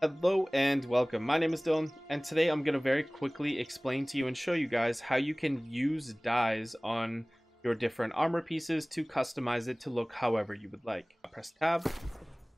Hello and welcome. My name is Dylan, and today I'm going to very quickly explain to you and show you guys how you can use dyes on your different armor pieces to customize it to look however you would like. Press tab.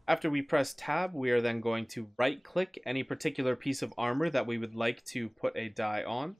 After we press tab, we are then going to right click any particular piece of armor that we would like to put a dye on.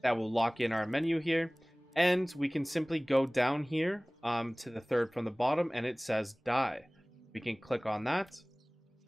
That will lock in our menu here. And we can simply go down here um, to the third from the bottom and it says dye. We can click on that.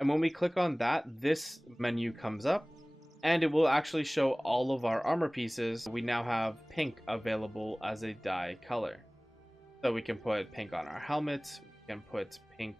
And when we click on that, this menu comes up and it will actually show all of our armor pieces. We now have pink available as a dye color. So we can put pink on our helmets, we can put pink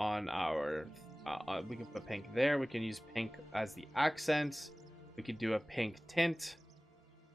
on our, uh, uh, we can put pink there, we can use pink as the accent, we could do a pink tint,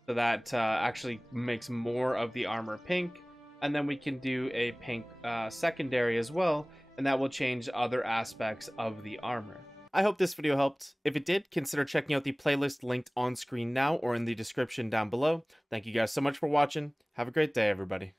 so that uh, actually makes more of the armor pink, and then we can do a pink uh, secondary as well, and that will change other aspects of the armor. I hope this video helped. If it did, consider checking out the playlist linked on screen now or in the description down below. Thank you guys so much for watching. Have a great day, everybody.